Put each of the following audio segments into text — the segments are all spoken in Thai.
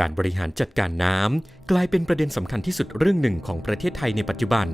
การบริหารจัดการน้ำกลายเป็นประเด็นสำคัญที่สุดเรื่องหนึ่งของประเทศไทยในปัจจุบัน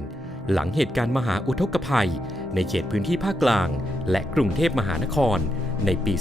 หลังเหตุการณ์มหาอุทกภัย ในเขตพื้นที่ภาคกลาง และกรุงเทพมหานคร ในปี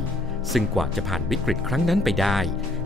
2554 ซึ่งกว่าจะผ่านวิกฤตครั้งนั้นไปได้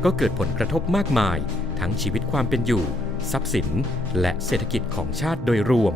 ก็เกิดผลกระทบมากมาย ทั้งชีวิตความเป็นอยู่ ทรัพย์สิน และเศรษฐกิจของชาติโดยรวม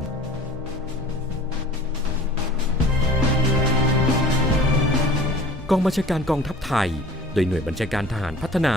กองบัญชาการกองทัพไทย โดยหน่วยบัญชาการทหารพัฒนา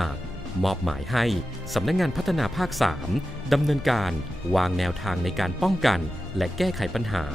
มอบหมายให้สำนักงงานพัฒนาภาค 3ดำเนินการวางแนวทางในการป้องกัน และแก้ไขปัญหา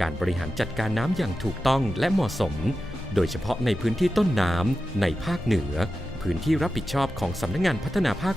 การบริหารจัดการน้ำอย่างถูกต้องและเหมาะสม โดยเฉพาะในพื้นที่ต้นน้ำในภาคเหนือ พื้นที่รับผิดชอบของสำนักงานพัฒนาภาค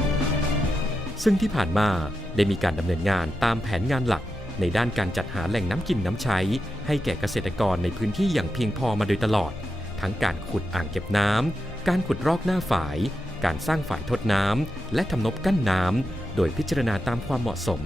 3 ซึ่งที่ผ่านมาได้มีการดำเนินงานตามแผนงานหลัก ในด้านการจัดหาแหล่งน้ำกินน้ำใช้ ให้แก่เกษตรกรในพื้นที่อย่างเพียงพอมาโดยตลอด ทั้งการขุดอ่างเก็บน้ำ การขุดรอกหน้าฝาย การสร้างฝายทดน้ำ และทำนบกั้นน้ำ โดยพิจารณาตามความเหมาะสม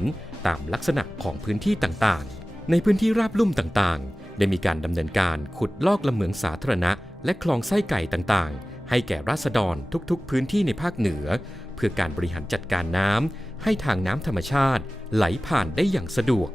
ตามลักษณะของพื้นที่ต่างๆ ในพื้นที่ราบลุ่มต่างๆ ได้มีการดำเนินการขุดลอกลำเหมืองสาธารณะ และคลองไส้ไก่ต่างๆ ให้แก่ราษฎรทุกๆ พื้นที่ในภาคเหนือ เพื่อการบริหารจัดการน้ำให้ทางน้ำธรรมชาติ ไหลผ่านได้อย่างสะดวก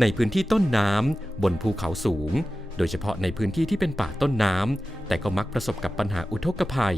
ในพื้นที่ต้นน้ำบนภูเขาสูง โดยเฉพาะในพื้นที่ที่เป็นป่าต้นน้ำแต่ก็มักประสบกับปัญหาอุทกภัย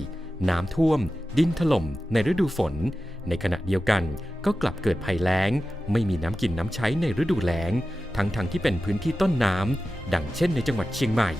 น้ำท่วม ดินถล่ม ในฤดูฝน ในขณะเดียวกันก็กลับเกิดภัยแล้ง ไม่มีน้ำกินน้ำใช้ในฤดูแล้ง ทั้งๆทที่เป็นพื้นที่ต้นน้ำดังเช่นในจังหวัดเชียงใหม่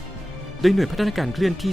โดยหน่วยพัฒนาการเคลื่อนที่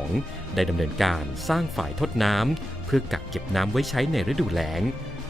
32 ได้ดำเนินการสร้างฝ่ายทดน้ำเพื่อกักเก็บน้ำไว้ใช้ในฤดูแล้ง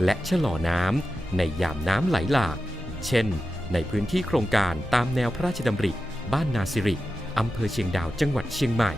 และชะลอน้ำในยามน้ำไหลหลาก เช่น ในพื้นที่โครงการตามแนวพระราชดำริ บ้านนาสิริอำเภอเชียงดาวจังหวัดเชียงใหม่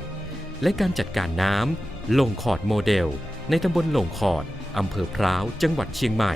และการจัดการน้ำลงขอดโมเดล ในตำบลหลงขอดอำเภอพร้าวจังหวัดเชียงใหม่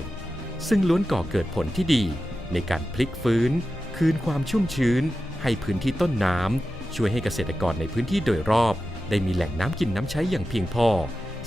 ซึ่งล้วนก่อเกิดผลที่ดี ในการพลิกฟื้น คืนความชุ่มชื้น ให้พื้นที่ต้นน้ำช่วยให้เกษตรกรในพื้นที่โดยรอบ ได้มีแหล่งน้ำกินน้ำใช้อย่างเพียงพอ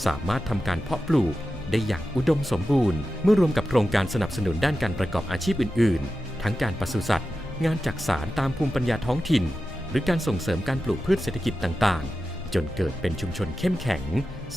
สามารถทำการเพาะปลูกได้อย่างอุดมสมบูรณ์ เมื่อรวมกับโครงการสนับสนุนด้านการประกอบอาชีพอื่น ๆ ทั้งการปศุสัตว์ งานจักสารตามภูมิปัญญาท้องถิ่น หรือการส่งเสริมการปลูกพืชเศรษฐกิจต่างๆ จนเกิดเป็นชุมชนเข้มแข็ง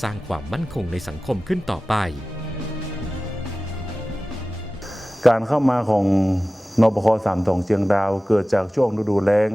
สร้างความมั่นคงในสังคมขึ้นต่อไป การเข้ามาของนปคสามตองเชียงดาวเกิดจากช่วงฤดูแล้ง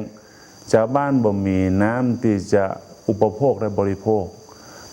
ชาวบ้านบ่มีน้ำที่จะอุปโภคและบริโภค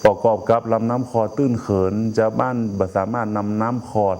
ประกอบกับลำน้ำคอตื้นเขินชาวบ้านบ่สามารถนำน้ำคอด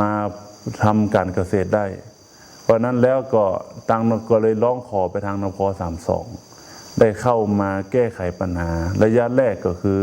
มาทำการเกษตรได้ เพราะนั้นแล้วก็ตังก็เลยร้องขอไปทางนปคสามสองได้เข้ามาแก้ไขปัญหา ระยะแรกก็คือ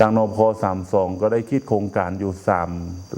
ทางนปคสามสองก็ได้คิดโครงการอยู่สาม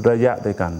ระยะด้วยกัน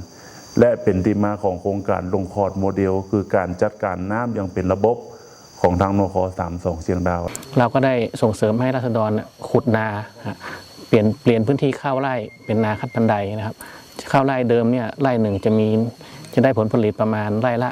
และเป็นที่มาของโครงการลงคอร์ดโมเดล คือการจัดการน้ำอย่างเป็นระบบของทางนคสามสองเชียงดาว เราก็ได้ส่งเสริมให้ราษฎรเนี่ยขุดนาเปลี่ยนเปลี่ยนพื้นที่ข้าวไร่เป็นนาคัดบันไดนะครับข้าวไร่เดิมเนี่ยไร่หนึ่งจะมี จะได้ผลผลิตประมาณไร่ละ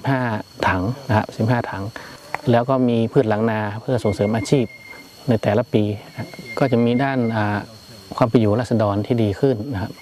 15 ถังนะครับ15 ถัง แล้วก็มีพืชหลังนาเพื่อส่งเสริมอาชีพในแต่ละปี ก็จะมีด้านความเป็นอยู่ราษฎรที่ดีขึ้นนะครับ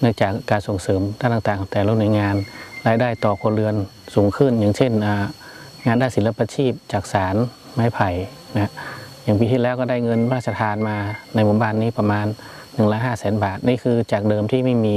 เนื่องจากการส่งเสริมด้านต่างๆของแต่ละหน่วยงาน รายได้ต่อครัวเรือนสูงขึ้น อย่างเช่นงานด้านศิลปาชีพจากสารไม้ไผ่นะอย่างปีที่แล้วก็ได้เงินพระราชทานมาในหมู่บ้านนี้ประมาณ1นึ่งล้านห้าแสนบาท นี่คือจากเดิมที่ไม่มี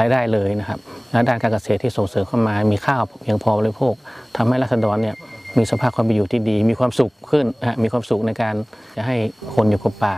รายได้เลยนะครับและด้านการเกษตรที่ส่งเสริมเข้ามา มีข้าวเพียงพอบริโภคทำให้ราษฎรเนี่ยมีสภาพความเป็นอยู่ที่ดี มีความสุขขึ้นมีความสุขในการจะให้คนอยู่กับป่า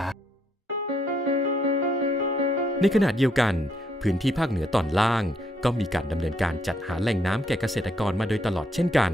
ในขณะเดียวกัน พื้นที่ภาคเหนือตอนล่าง ก็มีการดำเนินการจัดหาแหล่งน้ำแก่เกษตรกรมาโดยตลอดเช่นกัน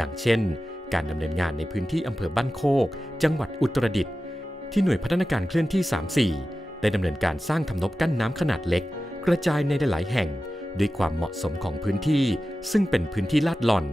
ดังเช่น การดำเนินงานในพื้นที่อำเภอบ้านโคก จังหวัดอุตรดิตถ์ที่หน่วยพัฒนาการเคลื่อนที่ 34 ได้ดำเนินการสร้างทำนบกั้นน้ำขนาดเล็ก กระจายในหลายแห่งด้วยความเหมาะสมของพื้นที่ ซึ่งเป็นพื้นที่ลาดหล่อน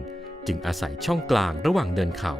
จึงอาศัยช่องกลางระหว่างเดินเขา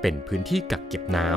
เป็นพื้นที่กักเก็บน้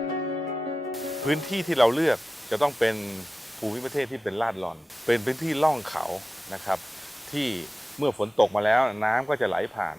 ำพื้นที่ที่เราเลือกจะต้องเป็นภูมิประเทศที่เป็นลาดหล่อน เป็นพื้นที่ล่องเขานะครับ ที่เมื่อฝนตกมาแล้วน้ำก็จะไหลผ่าน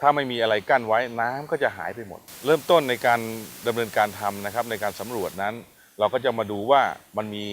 ถ้าไม่มีอะไรกั้นไว้น้ำก็จะหายไปหมด เริ่มต้นในการดำเนินการทำนะครับ ในการสำรวจนั้น เราก็จะมาดูว่ามันมี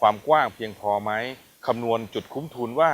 ความกว้างเพียงพอไหม คำนวณจุดคุ้มทุนว่า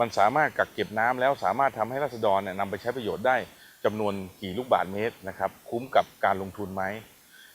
มันสามารถกักเก็บน้ำแล้วสามารถทำให้รัษฎรเนี่ยนำไปใช้ประโยชน์ได้จำนวนกี่ลูกบาศก์เมตรนะครับ คุ้มกับการลงทุนไหม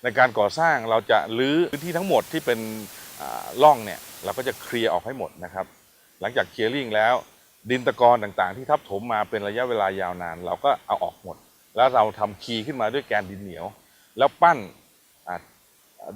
ในการก่อสร้างเราจะรื้อพื้นที่ทั้งหมดที่เป็นอ่าร่องเนี่ยเราก็จะเคลียร์ออกให้หมดนะครับ หลังจากเคลียร์ริ่งแล้ว ดินตะกอนต่างๆ ที่ทับถมมาเป็นระยะเวลายาวนาน เราก็เอาออกหมด แล้วเราทำคีขึ้นมาด้วยแกนดินเหนียว แล้วปั้น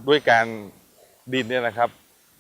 ด้วยการดินเนี่ยนะครับ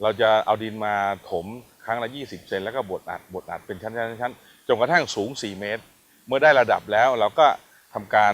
เราจะเอาดินมาถม ครั้งละ 20 เซนแล้วก็บดอัดบดอัดเป็นชั้นๆชั้นจนกระทั่งสูง 4 เมตร เมื่อได้ระดับแล้วเราก็ทำการ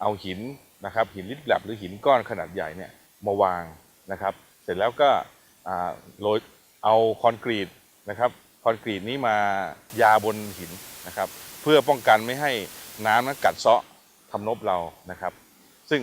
เอาหินนะครับหินลิบแลบหรือหินก้อนขนาดใหญ่เนี่ยมาวางนะครับ เสร็จแล้วก็โรยเอาคอนกรีตนะครับคอนกรีตนี้มายาบนหินนะครับ เพื่อป้องกันไม่ให้น้ำนั้นกัดเซาะทำนบเรานะครับ ซึ่ง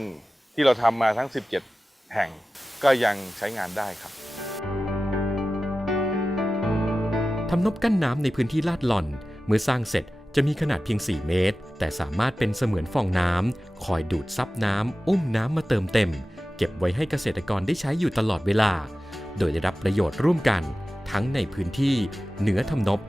ที่เราทำมาทั้ง 17 แห่งก็ยังใช้งานได้ครับำนบกั้นน้ำในพื้นที่ลาดหล่อน เมื่อสร้างเสร็จจะมีขนาดเพียง 4 เมตร แต่สามารถเป็นเสมือนฟองน้ำคอยดูดซับน้ำอุ้มน้ำมาเติมเต็ม เก็บไว้ให้เกษตรกรได้ใช้อยู่ตลอดเวลา โดยได้รับประโยชน์ร่วมกัน ทั้งในพื้นที่เหนือทำนบ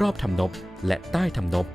รอบๆทำนบ และใต้ทำนบ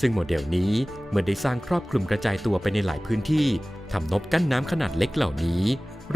ซึ่งโมเดลนี้เมื่อได้สร้างครอบคลุมกระจายตัวไปในหลายพื้นที่ทำนบกั้นน้ำขนาดเล็กเหล่านี้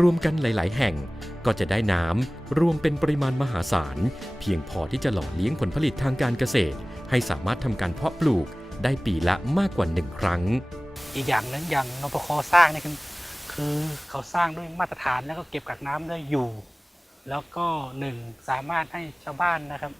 รวมกันหลาย ๆ แห่ง ก็จะได้น้ำรวมเป็นปริมาณมหาศาล เพียงพอที่จะหล่อเลี้ยงผลผลิตทางการเกษตร ให้สามารถทำการเพาะปลูกได้ปีละมากกว่าหนึ่งครั้ง อีกอย่างหนึงอย่างนปคสร้างเนี่ยคือคือเขาสร้างด้วยมาตรฐานแล้วก็เก็บกักน้ำได้อยู่ แล้วก็หนึ่งสามารถให้ชาวบ้านนะครับ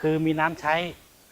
คือมีน้ำใช้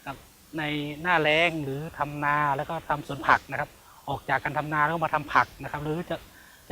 ครับในหน้าแล้งหรือทำนาแล้วก็ทำสวนผักนะครับ ออกจากการทำนาแล้วก็มาทำผักนะครับ หรือจะ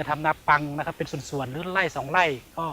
จะทำนาปังนะครับ เป็นส่วนๆหรือไร่สองไร่ก็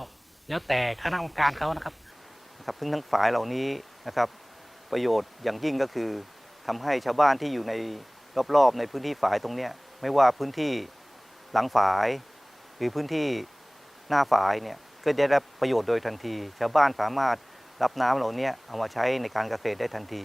แล้วแต่คณะกรรมการเขานะครับนะครับซึ่งทั้งฝายเหล่านี้นะครับประโยชน์อย่างยิ่งก็คือทำให้ชาวบ้านที่อยู่ในรอบๆ ในพื้นที่ฝายตรงเนี้ยไม่ว่าพื้นที่หลังฝาย หรือพื้นที่หน้าฝายเนี่ยก็จะได้ประโยชน์โดยทันที ชาวบ้านสามารถรับน้ำเหล่านี้เอามาใช้ในการเกษตรได้ทันที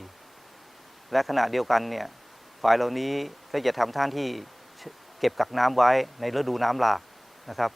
และขณะเดียวกันเนี่ยฝายเหล่านี้ก็จะทำท่านที่ เก็บกักน้ำไว้ในฤดูน้ำหลากนะครับ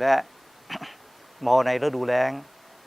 และมอในฤดูแล้ง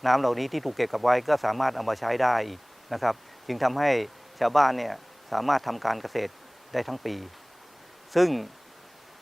น้ำเหล่านี้ที่ถูกเก็บกับไว้ก็สามารถเอามาใช้ได้อีกนะครับ จึงทำให้ชาวบ้านเนี่ยสามารถทำการเกษตรได้ทั้งปี ซึ่ง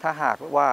ถ้าหากว่า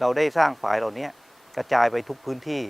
เราได้สร้างฝายเหล่านี้กระจายไปทุกพื้นที่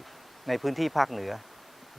ในพื้นที่ภาคเหนือ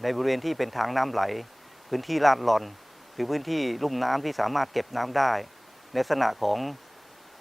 ในบริเวณที่เป็นทางน้ำไหล พื้นที่ลาดลอน หรือพื้นที่ลุ่มน้ำที่สามารถเก็บน้ำได้ ในลักษณะของ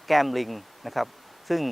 แก้มลิงนะครับ ซึ่ง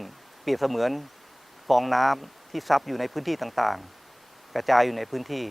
เปรียบเสมือนฟองน้ำที่ซับอยู่ในพื้นที่ต่างๆ กระจายอยู่ในพื้นที่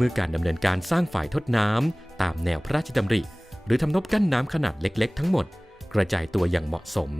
เมื่อการดำเนินการสร้างฝ่ายทดน้ำตามแนวพระราชดำริ หรือทำนบกั้นน้ำขนาดเล็ก ๆ ทั้งหมด กระจายตัวอย่างเหมาะสม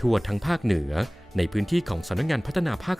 ทั่วทั้งภาคเหนือ ในพื้นที่ของสำนักงานพัฒนาภาค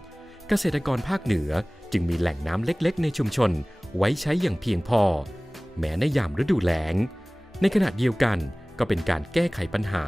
3 เกษตรกรภาคเหนือจึงมีแหล่งน้ำเล็กๆ ในชุมชน ไว้ใช้อย่างเพียงพอ แม้ในยามฤดูแล้ง ในขณะเดียวกันก็เป็นการแก้ไขปัญหา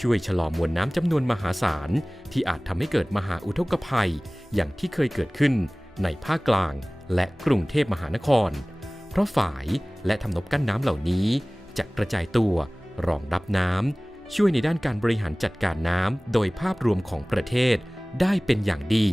ช่วยชะลอมวลน้ำจำนวนมหาศาล ที่อาจทำให้เกิดมหาอุทกภัย อย่างที่เคยเกิดขึ้นในภาคกลางและกรุงเทพมหานคร เพราะฝายและทำนบกั้นน้ำเหล่านี้จะกระจายตัว รองรับน้ำช่วยในด้านการบริหารจัดการน้ำโดยภาพรวมของประเทศได้เป็นอย่างดี